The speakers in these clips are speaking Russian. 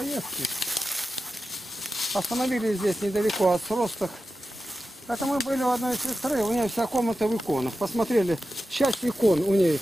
поездки. Остановились здесь недалеко от Сростах. Это мы были в одной сестры, у нее вся комната в иконах. Посмотрели, часть икон у нее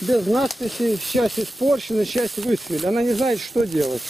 без надписей, часть испорчена, часть выцвели. Она не знает, что делать.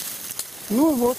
Ну вот,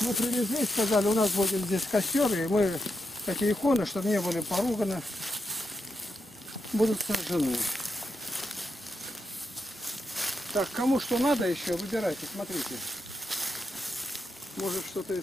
мы привезли, сказали, у нас будет здесь костер, и мы эти иконы, чтобы не были поруганы, будут сожжены. Так, кому что надо еще, выбирайте, смотрите. Может что-то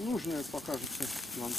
нужное покажется вам.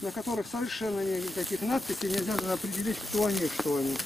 На которых совершенно никаких надписей нельзя определить, кто они, что они.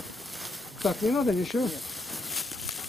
Так, не надо ничего?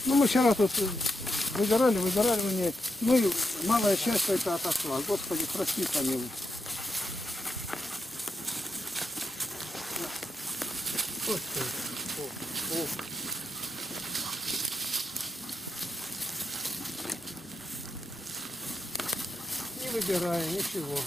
Ну, мы вчера тут выбирали, выбирали мне. Ну и малая часть это отошла. Господи, прости, помилуй. Господи. О, о. Выбирая ничего.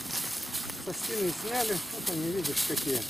Со стены сняли, вот они, видишь, какие.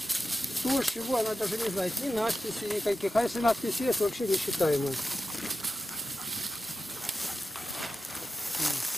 То, чего она даже не знает, ни надписи никаких. А если надписи есть, вообще несчитаемые.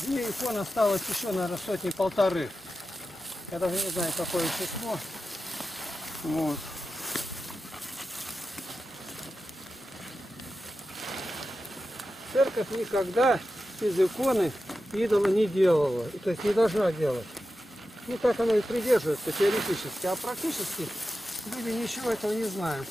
Мне икон осталось еще, наверное, сотни полторы. Я даже не знаю, какое число. Вот. Церковь никогда из иконы идола не делала. То есть не должна делать. Ну так оно и придерживается теоретически. А практически люди ничего этого не знают.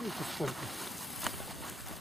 Видите, сколько.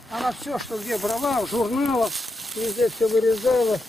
Она все, что где брала, в журналах, везде все вырезала.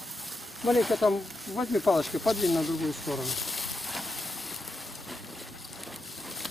Маленько там, возьми палочкой, подвинь на другую сторону.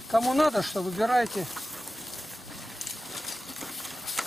Кому надо, что выбирайте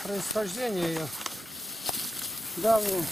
происхождение ее. Давнее.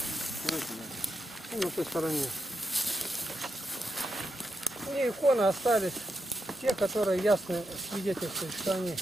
Ну, на той стороне. И иконы остались те, которые ясно свидетельствуют, что они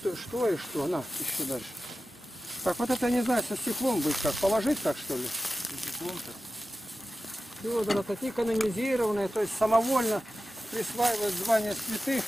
что, что и что. На, еще дальше. Так, вот это, не знаю, со стеклом быть как. Положить так, что ли? Федор, это не канонизированные, то есть самовольно присваивают звание святых.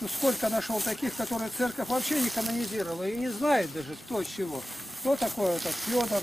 Ну сколько нашел таких, которые церковь вообще не канонизировала и не знает даже кто чего. Кто такой этот Федор,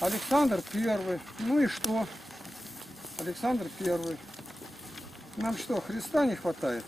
Александр Первый. Ну и что? Александр Первый. Нам что, Христа не хватает?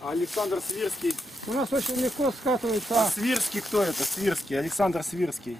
А Александр Свирский. У нас очень легко скатывается. А Свирский кто это? Свирский. Александр Свирский.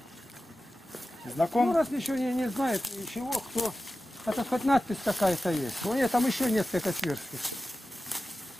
Ну, Знаком? раз ничего не, не знает, ничего, кто... Это хоть надпись какая-то есть. У нее там еще несколько сверстных.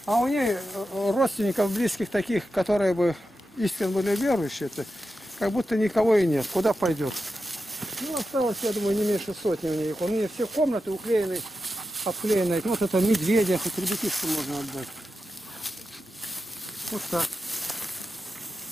А у нее э, родственников близких таких, которые бы истинно были верующие, это как будто никого и нет. Куда пойдет? Ну, осталось, я думаю, не меньше сотни у нее. У нее все комнаты уклеены, обклеены. Вот это медведя, хоть ребятишку можно отдать. Вот так.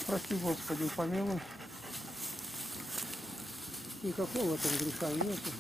Прости, Господи, помилуй. Никакого там греха нету.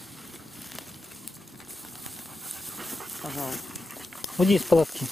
Пожалуйста. Уйди из палатки.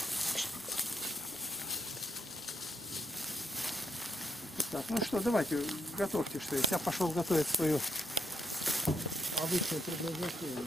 Так, ну что, давайте, готовьте что есть. Я пошел готовить свое обычное предназначение.